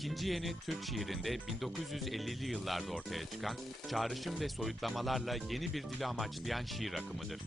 İkinci yeni Türk şiirinde 1950'li yıllarda ortaya çıkan, çağrışım ve soyutlamalarla yeni bir dili amaçlayan şiir akımıdır.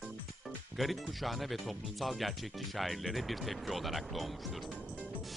Garip kuşağına ve toplumsal gerçekçi şairlere bir tepki olarak doğmuştur.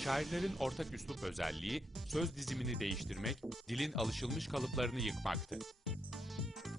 Şairlerin ortak üslup özelliği, söz dizimini değiştirmek, dilin alışılmış kalıplarını yıkmaktı.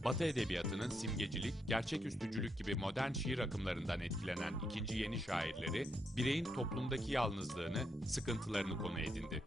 Batı edebiyatının simgecilik, gerçeküstücülük gibi modern şiir akımlarından etkilenen ikinci yeni şairleri, bireyin toplumdaki yalnızlığını, sıkıntılarını konu edindi.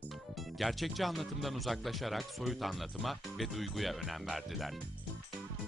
Gerçekçi anlatımdan uzaklaşarak soyut anlatıma ve duyguya önem verdiler.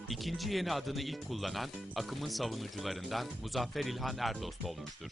İkinci yeni adını ilk kullanan akımın savunucularından Muzaffer İlhan Erdost olmuştur.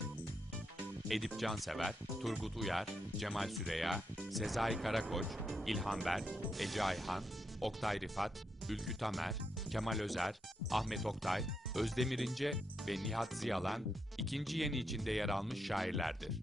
Edip Cansever, Turgut Uyar, Cemal Süreya, Sezai Karakoç, İlhan Berk, Ece Ayhan, Oktay Rifat, Ülkü Tamer, Kemal Özer, Ahmet Oktay, Özdemir İnce ve Nihat Ziyalan ikinci yeni içinde yer almış şairlerdir.